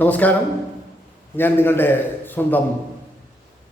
നമസ്കാരം. ഞാൻ നിങ്ങളുടെ സ്വന്തം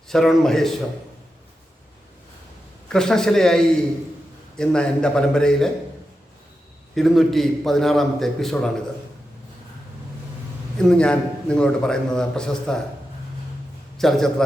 ശരവൺ മഹേശ്വർ. കൃഷ്ണശിലയായി എന്ന എന്റെ പരമ്പരയിലെ ഇരുന്നൂറ്റി പതിനാറാമത്തെ എപ്പിസോഡാണിത്. ഇന്ന് ഞാൻ നിങ്ങളോട് പറയുന്നത് പ്രശസ്ത ചലച്ചിത്ര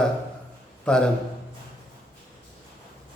താരം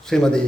ശ്രീമതി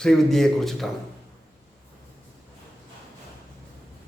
ശ്രീവിദ്യയെക്കുറിച്ചിട്ടാണ്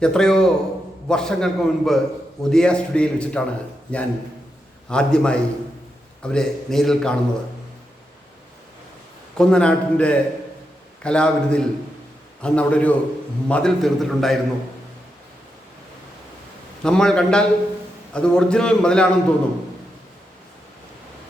എത്രയോ വർഷങ്ങൾക്ക് മുൻപ് ഉദയ സ്റ്റുഡിയോയിൽ വെച്ചിട്ടാണ് ഞാൻ ആദ്യമായി അവരെ നേരിൽ കാണുന്നത്. കൊന്നനാട്ടിന്റെ കലാവിരുതിൽ അന്ന് അവിടെ ഒരു മതിൽ തീർത്തിട്ടുണ്ടായിരുന്നു. നമ്മൾ കണ്ടാൽ അത് ഒറിജിനൽ മതിലാണെന്ന് തോന്നും.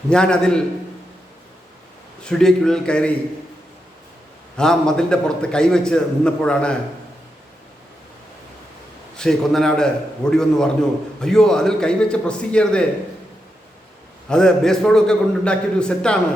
ഞാനതിൽ സ്റ്റുഡിയോയ്ക്കുള്ളിൽ കയറി ആ മതിലിന്റെ പുറത്ത് കൈവച്ച് നിന്നപ്പോഴാണ് ശ്രീ കൊന്നനാട് ഓടി വന്ന് പറഞ്ഞു അയ്യോ അതിൽ കൈവച്ച് പ്രസ് ചെയ്യരുതേ അത് ബേസ് ബോർഡൊക്കെ കൊണ്ടുണ്ടാക്കിയൊരു സെറ്റാണ്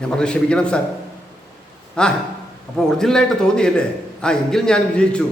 ഞാൻ പറഞ്ഞു ക്ഷമിക്കണം സാർ ആ അപ്പോൾ ഒറിജിനലായിട്ട് തോന്നിയല്ലേ? ആ എങ്കിൽ ഞാൻ വിജയിച്ചു.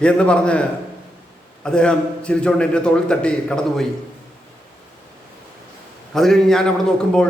എന്ന് പറഞ്ഞ് അദ്ദേഹം ചിരിച്ചുകൊണ്ട് എന്റെ തോളിൽ തട്ടി കടന്നുപോയി. അത് കഴിഞ്ഞ് ഞാൻ അവിടെ നോക്കുമ്പോൾ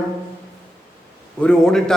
ഒരു ഓടിട്ട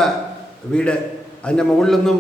വീട് അതിന്റെ മുകളിലൊന്നും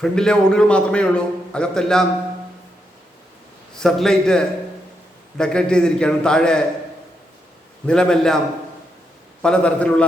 ഫ്രണ്ടിലെ ഓടുകൾ മാത്രമേ ഉള്ളൂ. അകത്തെല്ലാം സെറ്റലൈറ്റ് ഡെക്കറേറ്റ് ചെയ്തിരിക്കുകയാണ്. താഴെ നിലമെല്ലാം പലതരത്തിലുള്ള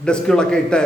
ഡെസ്കുകളൊക്കെ ഇട്ട്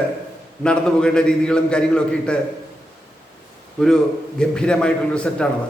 നടന്നു പോകേണ്ട രീതികളും കാര്യങ്ങളൊക്കെ ഇട്ട് ഒരു ഗംഭീരമായിട്ടുള്ളൊരു സെറ്റാണത്.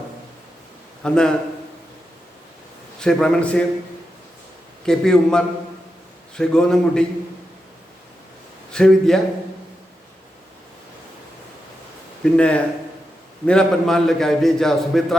അന്ന് ശ്രീ പ്രമൻസീർ കെ പി ഉമ്മർ ശ്രീ ഗോവിന്ദൻകുട്ടി ശ്രീവിദ്യ പിന്നെ നീലപ്പന്മാനിലൊക്കെ അഭിനയിച്ച സുമിത്ര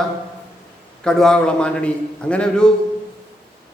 കടുവാകുളം ആന്റണി അങ്ങനെ ഒരു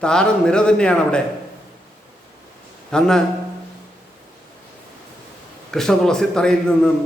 താരം നിര തന്നെയാണ് അവിടെ. അന്ന് കൃഷ്ണ തുളസിത്തറയിൽ നിന്നും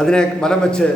അതിനെ ബലം വെച്ച്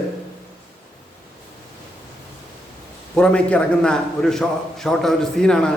പുറമേക്ക് ഇറങ്ങുന്ന ഒരു ഷോ ഷോട്ട് ഒരു സീനാണ്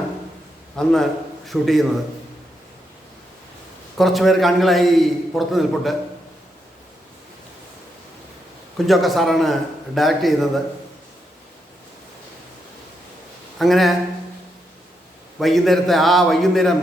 അന്ന് ഷൂട്ട് ചെയ്യുന്നത്. കുറച്ച് പേർ കാണികളായി പുറത്ത് നിൽപ്പുണ്ട്. കുഞ്ചോക്ക സാറാണ് ഡയറക്റ്റ് ചെയ്തത്. അങ്ങനെ വൈകുന്നേരത്തെ ആ വൈകുന്നേരം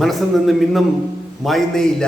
മനസ്സിൽ നിന്നും ഇന്നും മായുന്നേയില്ല.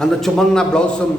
അന്ന് ചുമന്ന ബ്ലൗസും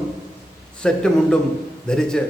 സെറ്റ് മുണ്ടും ധരിച്ച്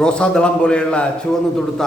റോസാദളം പോലെയുള്ള ചുവന്ന് തൊടുത്ത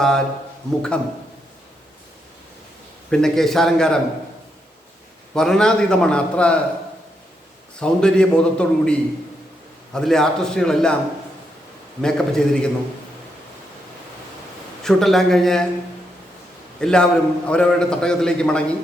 മുഖം പിന്നെ കേശാലങ്കാരം വർണാതീതമാണ്. അത്ര സൗന്ദര്യബോധത്തോടുകൂടി അതിലെ ആർട്ടിസ്റ്റുകളെല്ലാം മേക്കപ്പ് ചെയ്തിരിക്കുന്നു. ഷൂട്ടെല്ലാം കഴിഞ്ഞ് എല്ലാവരും അവരവരുടെ തട്ടകത്തിലേക്ക് മടങ്ങി.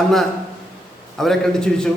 അന്ന് അവരെ കണ്ടു ചിരിച്ചു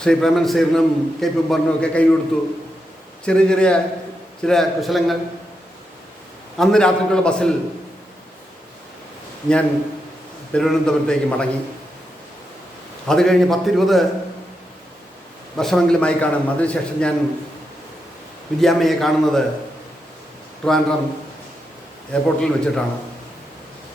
ശ്രീ പ്രേമൻ സീറിനും കെ പി ഉമ്മറിനും ഒക്കെ കൈ കൊടുത്തു. ചെറിയ ചെറിയ ചില കുശലങ്ങൾ. അന്ന് രാത്രിക്കുള്ള ബസ്സിൽ ഞാൻ തിരുവനന്തപുരത്തേക്ക് മടങ്ങി. അത് കഴിഞ്ഞ് പത്തിരുപത് വർഷമെങ്കിലുമായി കാണും. അതിനുശേഷം ഞാൻ വിദ്യാമ്മയെ കാണുന്നത് ട്രിവാൻഡ്രം എയർപോർട്ടിൽ വെച്ചിട്ടാണ്.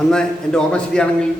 അന്ന് എന്റെ ഓർമ്മ ശരിയാണെങ്കിൽ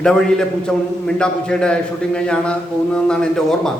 ഇടവഴിയിലെ പൂച്ച മിണ്ടാ പൂച്ചയുടെ ഷൂട്ടിംഗ് കഴിഞ്ഞാണ് പോകുന്നതെന്നാണ് എന്റെ ഓർമ്മ.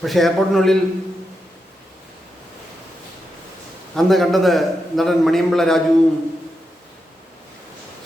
പക്ഷേ എയർപോർട്ടിനുള്ളിൽ അന്ന് കണ്ടത് നടൻ മണിയമ്പിള്ള രാജുവും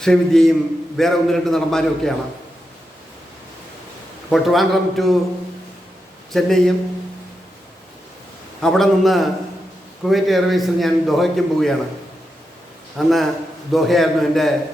ശ്രീവിദ്യയും വേറെ ഒന്ന് രണ്ട് നടന്മാരും ഒക്കെയാണ്. അപ്പോൾ ട്രിവാൻഡ്രം ടു ചെന്നൈയും അവിടെ നിന്ന് കുവൈറ്റ് എയർവേസിൽ ഞാൻ ദോഹയ്ക്കും പോവുകയാണ്. അന്ന് ദോഹയായിരുന്നു എന്റെ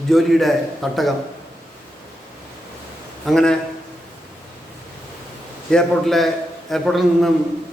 ജോലിയുടെ തട്ടകം. അങ്ങനെ എയർപോർട്ടിലെ എയർപോർട്ടിൽ നിന്നും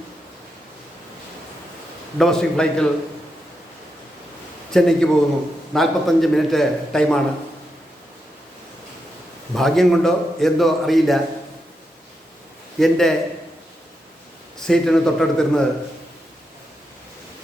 ഡൊമസ്റ്റിക് ഫ്ലൈറ്റിൽ ചെന്നൈക്ക് പോകുന്നു. നാൽപ്പത്തഞ്ച് മിനിറ്റ് ടൈമാണ്. ഭാഗ്യം കൊണ്ടോ എന്തോ അറിയില്ല. എന്റെ സീറ്റിന് തൊട്ടടുത്തിരുന്നത്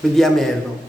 വിദ്യാമ്മയായിരുന്നു.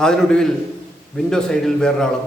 അതിനൊടുവിൽ വിൻഡോ സൈഡിൽ വേറൊരാളും.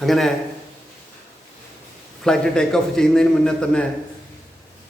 അങ്ങനെ ഫ്ലൈറ്റ് ടേക്ക് ഓഫ് ചെയ്യുന്നതിന് മുന്നേ തന്നെ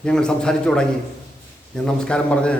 ഞങ്ങൾ സംസാരിച്ചു തുടങ്ങി. ഞാൻ നമസ്കാരം പറഞ്ഞ്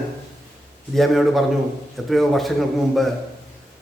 വിദ്യാമ്മയോട് പറഞ്ഞു എത്രയോ വർഷങ്ങൾക്ക് മുമ്പ്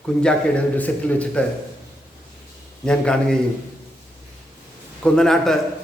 കുഞ്ചാക്കയുടെ ഒരു സെറ്റിൽ വെച്ചിട്ട് ഞാൻ കാണുകയും കുന്നനാട്ട്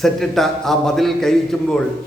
സെറ്റിട്ട ആ മതിലിൽ കൈവയ്ക്കുമ്പോൾ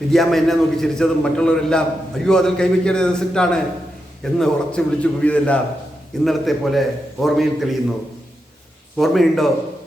വിദ്യാമ്മ എന്നെ നോക്കി ചിരിച്ചതും മറ്റുള്ളവരെല്ലാം അയ്യോ അതിൽ കൈവയ്ക്കേണ്ടത് സെറ്റാണ്? എന്ന് ഉറച്ചു വിളിച്ചു കൂടിയതെല്ലാം ഇന്നലത്തെ പോലെ ഓർമ്മയിൽ തെളിയുന്നു. ഓർമ്മയുണ്ടോ?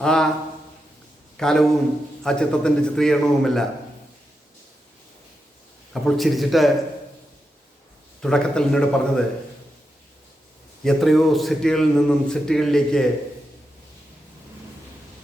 ആ കാലവും ആ ചിത്രത്തിന്റെ ചിത്രീകരണവുമല്ല. അപ്പോൾ ചിരിച്ചിട്ട് തുടക്കത്തിൽ എന്നോട് പറഞ്ഞത് എത്രയോ സെറ്റുകളിൽ നിന്നും സെറ്റുകളിലേക്ക്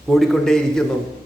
ഓടിക്കൊണ്ടേയിരിക്കുന്നു.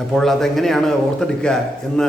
അപ്പോൾ അതെങ്ങനെയാണ് ഓർത്തെടുക്കുക എന്ന്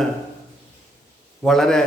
വളരെ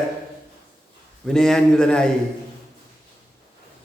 വിനയാന്വിതനായി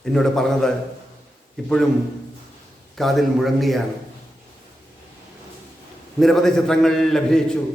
എന്നോട് പറഞ്ഞത് ഇപ്പോഴും കാതിൽ മുഴങ്ങുകയാണ്. നിരവധി ചിത്രങ്ങളിൽ അഭിനയിച്ചു.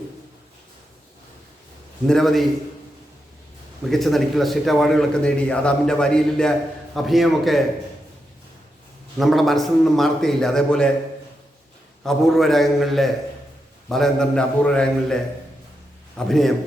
നിരവധി മികച്ച നടിക്കുള്ള സ്റ്റേറ്റ് അവാർഡുകളൊക്കെ നേടി. ആദാമിന്റെ വരിയിലെ അഭിനയമൊക്കെ നമ്മുടെ മനസ്സിൽ നിന്നും മാർത്തിയില്ല അതേപോലെ അപൂർവ രാഗങ്ങളിലെ ബാലചന്ദ്രന്റെ അപൂർവ രാഗങ്ങളിലെ അഭിനയം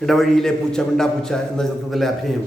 ഇടവഴിയിലെ പൂച്ച മിണ്ടാപ്പൂച്ച എന്ന ചിത്രത്തിലെ അഭിനയം.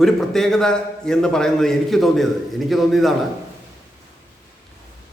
ഒരു പ്രത്യേകത എന്ന് പറയുന്നത് എനിക്ക് തോന്നിയത് എനിക്ക് തോന്നിയതാണ്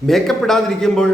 മേക്കപ്പ് ഇടാതിരിക്കുമ്പോൾ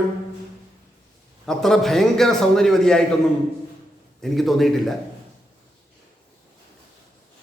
അത്ര ഭയങ്കര സൗന്ദര്യവതിയായിട്ടൊന്നും എനിക്ക് തോന്നിയിട്ടില്ല.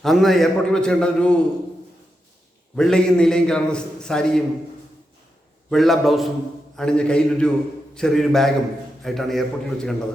അന്ന് എയർപോർട്ടിൽ വെച്ച് ഒരു വെള്ളയും നീലയും കലർന്ന സാരിയും വെള്ള ബ്ലൗസും അണിഞ്ഞ കയ്യിലൊരു ചെറിയൊരു ബാഗും ആയിട്ടാണ് എയർപോർട്ടിൽ വെച്ച് കണ്ടത്.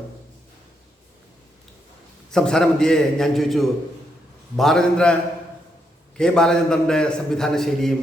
സംസാരമധ്യേ ഞാൻ ചോദിച്ചു ബാലചന്ദ്ര കെ ബാലചന്ദ്രന്റെ സംവിധാന ശൈലിയും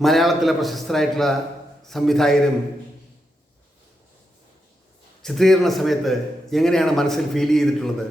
മലയാളത്തിലെ പ്രശസ്തരായിട്ടുള്ള സംവിധായകരും ചിത്രീകരണ സമയത്ത് എങ്ങനെയാണ് മനസ്സിൽ ഫീൽ ചെയ്തിട്ടുള്ളത്?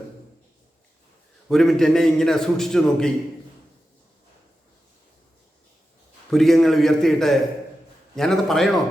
ഒരു മിനിറ്റ് എന്നെ ഇങ്ങനെ സൂക്ഷിച്ചു നോക്കി പുരികങ്ങൾ ഉയർത്തിയിട്ട് ഞാനത് പറയണോ?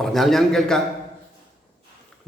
പറഞ്ഞാൽ ഞാൻ കേൾക്കാം.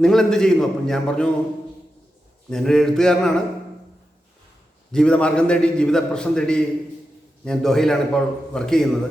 നിങ്ങൾ എന്ത് ചെയ്യുന്നു? അപ്പം ഞാൻ പറഞ്ഞു ഞാനൊരു എഴുത്തുകാരനാണ്. ജീവിതമാർഗം തേടി ജീവിത പ്രശ്നം തേടി ഞാൻ ദോഹയിലാണ് ഇപ്പോൾ വർക്ക് ചെയ്യുന്നത്.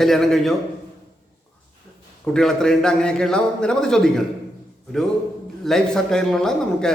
കല്യാണം കഴിഞ്ഞോ. കുട്ടികൾ എത്രയുണ്ട്? അങ്ങനെയൊക്കെയുള്ള നിരവധി ചോദ്യങ്ങൾ. ഒരു ലൈഫ് സറ്റയറിലുള്ള നമുക്ക്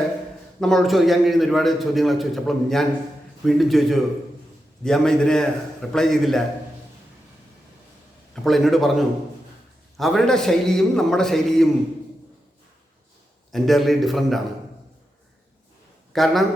നമ്മളോട് ചോദിക്കാൻ കഴിയുന്ന ഒരുപാട് ചോദ്യങ്ങൾ ചോദിച്ചപ്പോഴും ഞാൻ വീണ്ടും ചോദിച്ചു ദിയാമ്മ ഇതിന് റിപ്ലൈ ചെയ്തില്ല. അപ്പോൾ എന്നോട് പറഞ്ഞു അവരുടെ ശൈലിയും നമ്മുടെ ശൈലിയും എന്റയർലി ഡിഫറെന്റ് ആണ്. കാരണം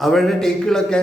അവരുടെ ടേക്കുകളൊക്കെ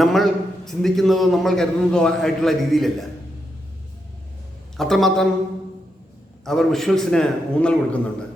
നമ്മൾ ചിന്തിക്കുന്നതോ നമ്മൾ കരുതുന്നതോ ആയിട്ടുള്ള രീതിയിലല്ല. അത്രമാത്രം അവർ വിഷ്വൽസിന് ഊന്നൽ കൊടുക്കുന്നുണ്ട്.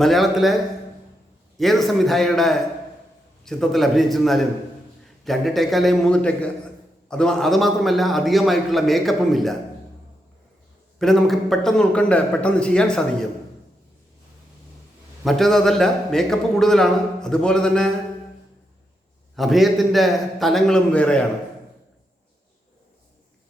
മലയാളത്തിലെ ഏത് സംവിധായകരുടെ ചിത്രത്തിൽ അഭിനയിച്ചിരുന്നാലും രണ്ട് ടേക്ക് അല്ലെങ്കിൽ മൂന്ന് ടേക്ക് അത് അതുമാത്രമല്ല മാത്രമല്ല അധികമായിട്ടുള്ള മേക്കപ്പും ഇല്ല. പിന്നെ നമുക്ക് പെട്ടെന്ന് ഉൾക്കൊണ്ട് പെട്ടെന്ന് ചെയ്യാൻ സാധിക്കും. മറ്റേത് അതല്ല മേക്കപ്പ് കൂടുതലാണ്. അതുപോലെ തന്നെ അഭിനയത്തിന്റെ തലങ്ങളും വേറെയാണ്.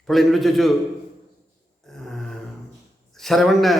അപ്പോൾ എന്നോട് ചോദിച്ചു ശരവണ്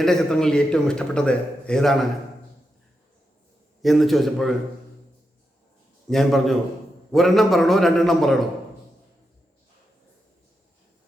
എന്റെ ചിത്രങ്ങളിൽ ഏറ്റവും ഇഷ്ടപ്പെട്ടത് ഏതാണ്? എന്ന് ചോദിച്ചപ്പോൾ ഞാൻ പറഞ്ഞു ഒരെണ്ണം പറയണോ? രണ്ടെണ്ണം പറയണോ?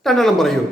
രണ്ടെണ്ണം പറയൂ.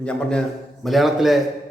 ഞാൻ പറഞ്ഞ മലയാളത്തിലെ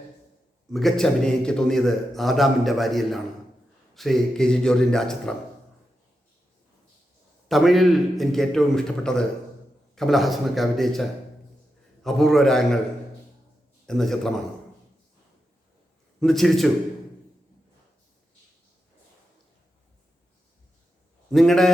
മികച്ച അഭിനയിക്ക് തോന്നിയത് ആദാമിന്റെ വാരിയലിലാണ് ശ്രീ കെ ജി ജോർജിന്റെ ആ ചിത്രം തമിഴിൽ എനിക്ക് ഏറ്റവും ഇഷ്ടപ്പെട്ടത് കമലഹാസനൊക്കെ അഭിനയിച്ച അപൂർവരായങ്ങൾ എന്ന ചിത്രമാണ്. ഒന്ന് ചിരിച്ചു. നിങ്ങളുടെ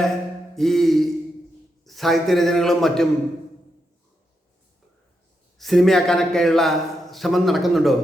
ഈ സാഹിത്യരചനകളും മറ്റും സിനിമയാക്കാനൊക്കെയുള്ള ശ്രമം നടക്കുന്നുണ്ടോ?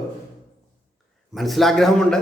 മനസ്സിലാഗ്രഹമുണ്ട്.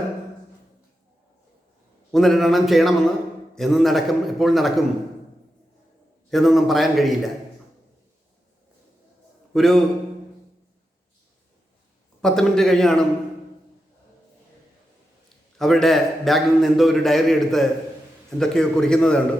ഒന്ന് രണ്ടെണ്ണം ചെയ്യണമെന്ന് എന്നും നടക്കും എപ്പോൾ നടക്കും എന്നൊന്നും പറയാൻ കഴിയില്ല. ഒരു പത്ത് മിനിറ്റ് കഴിഞ്ഞാണ് അവരുടെ ബാഗിൽ നിന്ന് എന്തോ ഒരു ഡയറി എടുത്ത് എന്തൊക്കെയോ കുറിക്കുന്നത് കണ്ടു.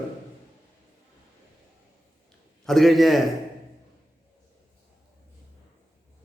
അത് കഴിഞ്ഞ്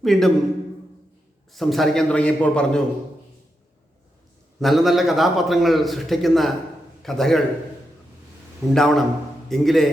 വീണ്ടും സംസാരിക്കാൻ തുടങ്ങിയപ്പോൾ പറഞ്ഞു നല്ല നല്ല കഥാപാത്രങ്ങൾ സൃഷ്ടിക്കുന്ന കഥകൾ ഉണ്ടാവണം. എങ്കിലേ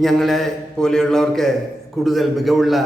ഞങ്ങളെ പോലെയുള്ളവർക്ക് കൂടുതൽ മികവുള്ള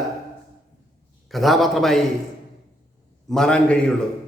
കഥാപാത്രമായി മാറാൻ കഴിയുള്ളൂ.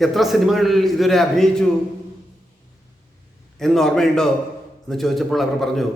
എത്ര സിനിമകളിൽ ഇതുവരെ അഭിനയിച്ചു എന്ന് ഓർമ്മയുണ്ടോ എന്ന് ചോദിച്ചപ്പോൾ അവർ പറഞ്ഞു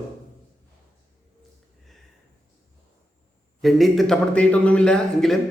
എണ്ണി തിട്ടപ്പെടുത്തിയിട്ടൊന്നുമില്ല എങ്കിലും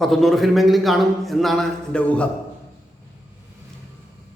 പത്തൊന്നൂറ് ഫിലിമെങ്കിലും കാണും എന്നാണ് എന്റെ ഊഹം.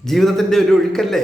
ജീവിതത്തിന്റെ ഒരു ഒഴുക്കല്ലേ?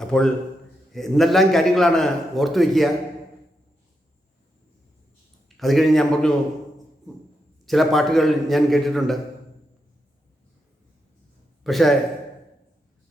അപ്പോൾ എന്തെല്ലാം കാര്യങ്ങളാണ് ഓർത്തു വയ്ക്കുക അത് കഴിഞ്ഞ് ഞാൻ പറഞ്ഞു ചില പാട്ടുകൾ ഞാൻ കേട്ടിട്ടുണ്ട്. പക്ഷേ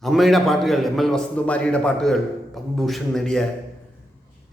അമ്മയുടെ പാട്ടുകൾ എം എൽ വസന്തകുമാരിയുടെ പാട്ടുകൾ പത്മഭൂഷൺ നേടിയ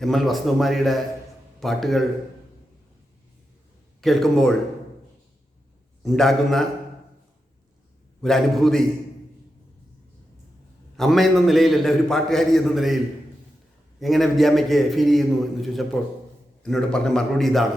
എം എൽ വസന്തകുമാരിയുടെ പാട്ടുകൾ കേൾക്കുമ്പോൾ ഉണ്ടാകുന്ന ഒരനുഭൂതി അമ്മ എന്ന നിലയിലല്ല ഒരു പാട്ടുകാരി എന്ന നിലയിൽ എങ്ങനെ വിദ്യാമ്മയ്ക്ക് ഫീൽ ചെയ്യുന്നു എന്ന് ചോദിച്ചപ്പോൾ എന്നോട് പറഞ്ഞ മറുപടി ഇതാണ്.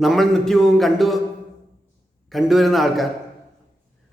നമ്മൾ നിത്യവും കണ്ടു കണ്ടുവരുന്ന ആൾക്കാർ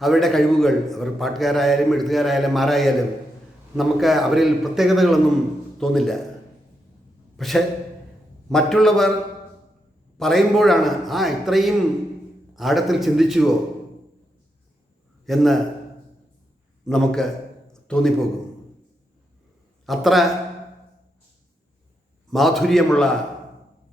അവരുടെ കഴിവുകൾ അവർ പാട്ടുകാരായാലും എഴുത്തുകാരായാലും ആരായാലും നമുക്ക് അവരിൽ പ്രത്യേകതകളൊന്നും തോന്നില്ല. പക്ഷെ മറ്റുള്ളവർ പറയുമ്പോഴാണ് ആ ഇത്രയും ആഴത്തിൽ ചിന്തിച്ചുവോ? എന്ന് നമുക്ക് തോന്നിപ്പോകും. അത്ര മാധുര്യമുള്ള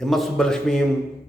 എം എസ് സുബ്ബലക്ഷ്മിയും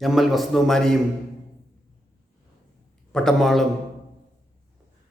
എം എൽ വസന്തകുമാരിയും പട്ടമ്മാളും.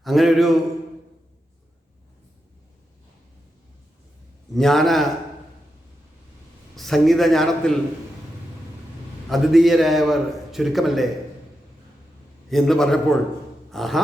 അങ്ങനെ ഒരു ജ്ഞാന സംഗീത ജ്ഞാനത്തിൽ അതിഥീയരായവർ ചുരുക്കമല്ലേ എന്ന് പറഞ്ഞപ്പോൾ ആഹാ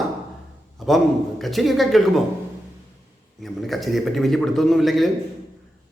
അപ്പം കച്ചേരിയൊക്കെ കേൾക്കുമോ? നമ്മൾ കച്ചേരിയെപ്പറ്റി കച്ചേരിയെ പറ്റി വലിയ പിടുത്തമൊന്നുമില്ലെങ്കിലും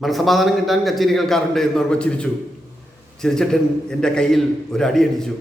മനസമാധാനം കിട്ടാൻ കച്ചേരി കേൾക്കാറുണ്ട് എന്ന് ഓർമ്മ ചിരിച്ചു. ചിരിച്ചിട്ട് എന്റെ കയ്യിൽ ഒരു അടി അടിച്ചു.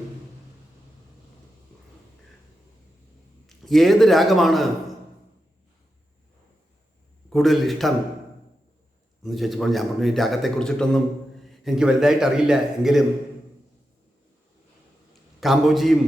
ഏത് രാഗമാണ് കൂടുതൽ ഇഷ്ടം എന്ന് ചോദിച്ചപ്പോൾ ഞാൻ പറഞ്ഞു ഈ രാഗത്തെക്കുറിച്ചിട്ടൊന്നും എനിക്ക് വലുതായിട്ട് അറിയില്ല എങ്കിലും കാമ്പോജിയും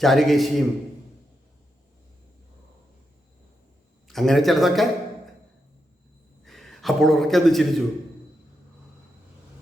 ചാരുകേശിയും അങ്ങനെ ചിലതൊക്കെ അപ്പോൾ ഉറക്കെ ഒന്ന് ചിരിച്ചു.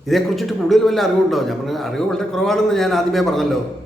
ഇതേക്കുറിച്ചിട്ട് കൂടുതൽ വല്ല അറിവുണ്ടോ? ഞാൻ പറഞ്ഞു അറിവ് വളരെ കുറവാണെന്ന് ഞാൻ ആദ്യമേ പറഞ്ഞല്ലോ.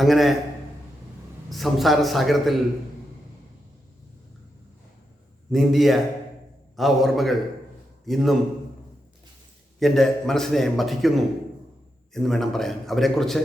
അങ്ങനെ സംസാര സാഗരത്തിൽ നീന്തിയ ആ ഓർമ്മകൾ ഇന്നും എന്റെ മനസ്സിനെ മഥിക്കുന്നു എന്ന് വേണം പറയാൻ. അവരെക്കുറിച്ച്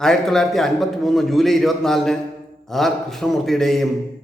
ആയിരത്തി തൊള്ളായിരത്തി അൻപത്തി മൂന്ന് ജൂലൈ ഇരുപത്തിനാലിന് ആർ. കൃഷ്ണമൂർത്തിയുടെയും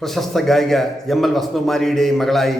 പ്രശസ്ത ഗായിക എം. എൽ. വസന്തകുമാരിയുടെയും മകളായി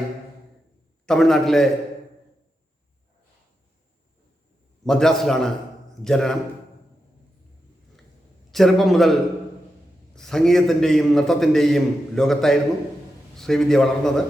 തമിഴ്നാട്ടിലെ മദ്രാസിലാണ് ജനനം. ചെറുപ്പം മുതൽ സംഗീതത്തിന്റെയും നൃത്തത്തിന്റെയും ലോകത്തായിരുന്നു ശ്രീവിദ്യ വളർന്നത്.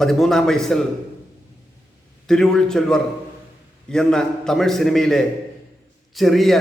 പതിമൂന്നാം വയസ്സിൽ തിരുവുൾ ചൊൽവർ എന്ന തമിഴ് സിനിമയിലെ ചെറിയ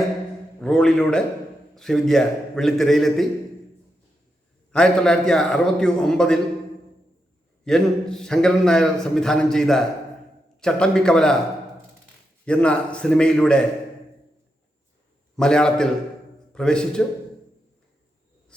റോളിലൂടെ ശ്രീവിദ്യ വെള്ളിത്തിരയിലെത്തി. ആയിരത്തി തൊള്ളായിരത്തി അറുപത്തി ഒമ്പതിൽ എൻ ശങ്കരൻ നായർ സംവിധാനം ചെയ്ത ചട്ടമ്പി കവല എന്ന സിനിമയിലൂടെ മലയാളത്തിൽ പ്രവേശിച്ചു.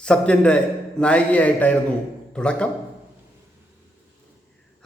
സത്യന്റെ നായികയായിട്ടായിരുന്നു തുടക്കം.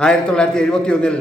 ആയിരത്തി തൊള്ളായിരത്തി എഴുപത്തി ഒന്നിൽ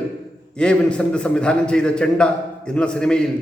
എ വിൻസെന്റ് സംവിധാനം ചെയ്ത ചെണ്ട എന്ന സിനിമയിൽ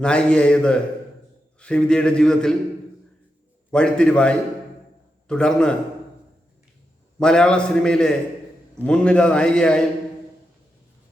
നായികയായത് ശ്രീവിദ്യയുടെ ജീവിതത്തിൽ വഴിത്തിരിവായി. തുടർന്ന് മലയാള സിനിമയിലെ മുൻനിര നായികയായി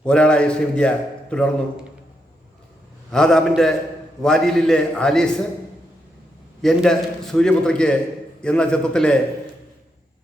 ഒരാളായ ശ്രീവിദ്യ തുടർന്നു. ആദാമിന്റെ വാരിയിലെ ആലീസ് എന്റെ സൂര്യപുത്രയ്ക്ക് എന്ന ചിത്രത്തിലെ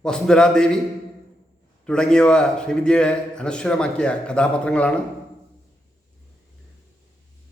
വസുന്ധരാദേവി തുടങ്ങിയവ ശ്രീവിദ്യയെ അനശ്വരമാക്കിയ കഥാപാത്രങ്ങളാണ്.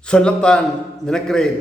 സ്വല്ലത്താൻ നിനക്കറയിൽ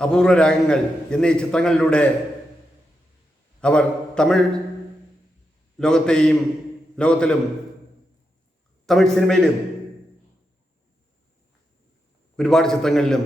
അപൂർവ രാഗങ്ങൾ എന്നീ ചിത്രങ്ങളിലൂടെ അവർ തമിഴ് ലോകത്തെയും ലോകത്തിലും തമിഴ് സിനിമയിലും ഒരുപാട് ചിത്രങ്ങളിലും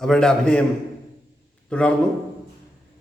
അവരുടെ അഭിനയം തുടർന്നു.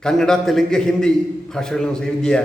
കന്നഡ തെലുങ്ക് ഹിന്ദി ഭാഷകളിലും ശ്രീവിദ്യ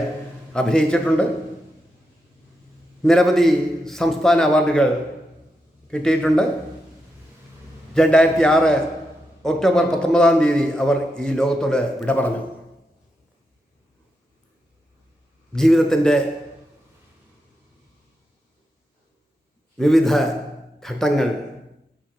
അഭിനയിച്ചിട്ടുണ്ട്. നിരവധി സംസ്ഥാന അവാർഡുകൾ കിട്ടിയിട്ടുണ്ട്. രണ്ടായിരത്തി ആറ് ഒക്ടോബർ പത്തൊമ്പതാം തീയതി അവർ ഈ ലോകത്തോട് വിട പറഞ്ഞു ജീവിതത്തിന്റെ വിവിധ ഘട്ടങ്ങൾ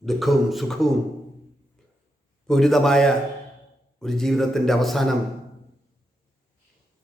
ദുഃഖവും സുഖവും പൂരിതമായ ഒരു ജീവിതത്തിന്റെ അവസാനം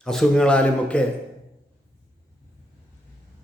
അസുഖങ്ങളാലും ഒക്കെ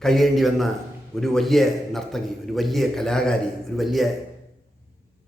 കഴിയേണ്ടി വന്ന ഒരു വലിയ നർത്തകി ഒരു വലിയ കലാകാരി ഒരു വലിയ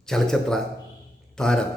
ചലച്ചിത്ര താരം.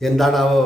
എന്താണാവോ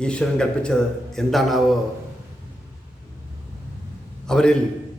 ഈശ്വരൻ കൽപ്പിച്ചത്? എന്താണാവോ അവരിൽ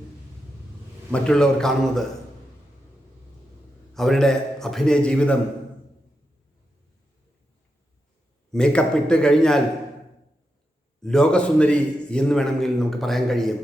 മറ്റുള്ളവർ കാണുന്നത് അവരുടെ അഭിനയ ജീവിതം മേക്കപ്പ് ഇട്ട് കഴിഞ്ഞാൽ ലോകസുന്ദരി എന്ന് വേണമെങ്കിൽ നമുക്ക് പറയാൻ കഴിയും.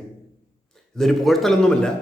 ഇതൊരു പുകഴ്ത്തലൊന്നുമല്ല.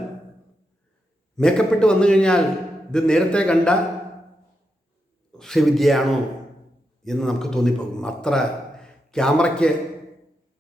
മേക്കപ്പ് ഇട്ട് വന്നു കഴിഞ്ഞാൽ ഇത് നേരത്തെ കണ്ട ശ്രീവിദ്യയാണോ എന്ന് നമുക്ക് തോന്നിപ്പോകും. അത്ര ക്യാമറയ്ക്ക്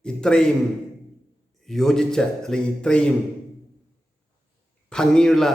ഇത്രയും യോജിച്ച അല്ലെങ്കിൽ ഇത്രയും ഭംഗിയുള്ള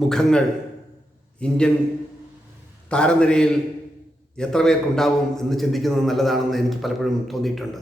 മുഖങ്ങൾ ഇന്ത്യൻ താരനിരയിൽ എത്ര പേർക്കുണ്ടാവും എന്ന് ചിന്തിക്കുന്നത് നല്ലതാണെന്ന് എനിക്ക് പലപ്പോഴും തോന്നിയിട്ടുണ്ട്.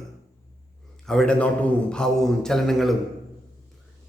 അവരുടെ നോട്ടവും ഭാവവും ചലനങ്ങളും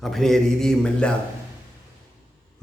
അഭിനയ രീതിയും എല്ലാം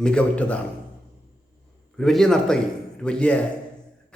മികവുറ്റതാണ്. ഒരു വലിയ നർത്തകി ഒരു വലിയ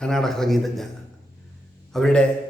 കർണാടക സംഗീതജ്ഞ അവരുടെ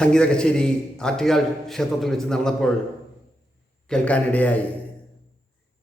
സംഗീത കച്ചേരി ആറ്റുകാൽ ക്ഷേത്രത്തിൽ വെച്ച് നടന്നപ്പോൾ കേൾക്കാനിടയായി.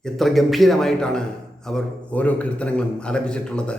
എത്ര ഗംഭീരമായിട്ടാണ് അവർ ഓരോ കീർത്തനങ്ങളും ആലപിച്ചിട്ടുള്ളത്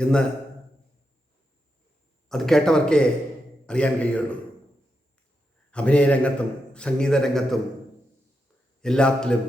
എന്ന് അത് കേട്ടവർക്കേ അറിയാൻ കഴിയുള്ളൂ. അഭിനയ രംഗത്തും സംഗീത രംഗത്തും എല്ലാത്തിലും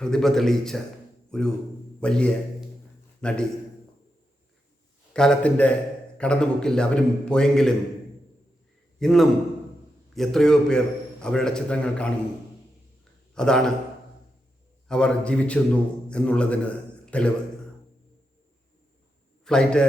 പ്രതിഭ തെളിയിച്ച ഒരു വലിയ നടി. കാലത്തിന്റെ കടന്നുമുക്കിൽ അവരും പോയെങ്കിലും ഇന്നും എത്രയോ പേർ അവരുടെ ചിത്രങ്ങൾ കാണുന്നു. അതാണ് അവർ ജീവിച്ചിരുന്നു എന്നുള്ളതിന് തെളിവ്. ഫ്ലൈറ്റ്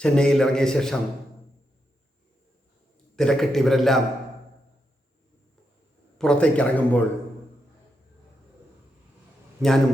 ചെന്നൈയിൽ ഇറങ്ങിയ ശേഷം തിരക്കിട്ട് ഇവരെല്ലാം പുറത്തേക്ക് ഇറങ്ങുമ്പോൾ ഞാനും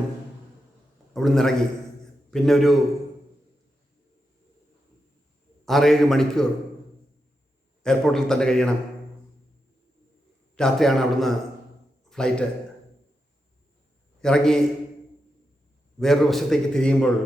അവിടുന്ന് ഇറങ്ങി. പിന്നെ ഒരു ആറേഴ് മണിക്കൂർ എയർപോർട്ടിൽ തന്നെ കഴിയണം. രാത്രിയാണ് അവിടുന്ന് ഫ്ലൈറ്റ്. ഇറങ്ങി വേറൊരു വശത്തേക്ക് തിരിയുമ്പോൾ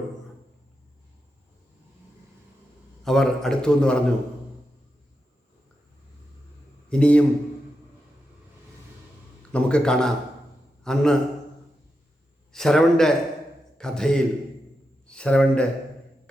അവർ അടുത്തു എന്ന് പറഞ്ഞു ഇനിയും നമുക്ക് കാണാം. അന്ന് ശരവന്റെ കഥയിൽ ശരവന്റെ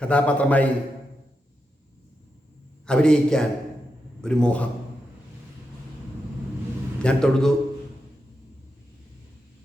കഥാപാത്രമായി അഭിനയിക്കാൻ ഒരു മോഹം. ഞാൻ തൊഴുതു.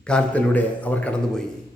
കാലത്തിലൂടെ അവർ കടന്നുപോയി.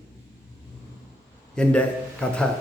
എന്റെ കഥ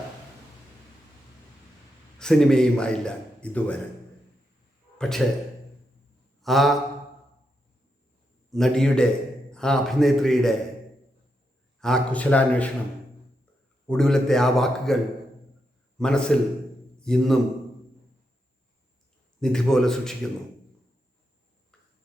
സിനിമയുമായില്ല ഇതുവരെ. പക്ഷേ ആ നടിയുടെ ആ അഭിനേത്രിയുടെ ആ കുശലാന്വേഷണം ഒടുവിലത്തെ ആ വാക്കുകൾ മനസ്സിൽ ഇന്നും നിധി പോലെ സൂക്ഷിക്കുന്നു.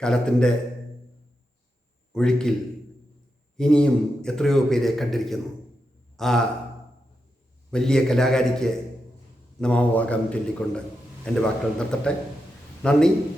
കാലത്തിന്റെ ഒഴുക്കിൽ ഇനിയും എത്രയോ പേരെ കണ്ടിരിക്കുന്നു. ആ വലിയ കലാകാരിക്ക് നമാവാകാൻ ചൊല്ലിക്കൊണ്ട് എന്റെ വാക്കുകൾ നിർത്തട്ടെ. നന്ദി.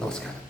നമസ്കാരം.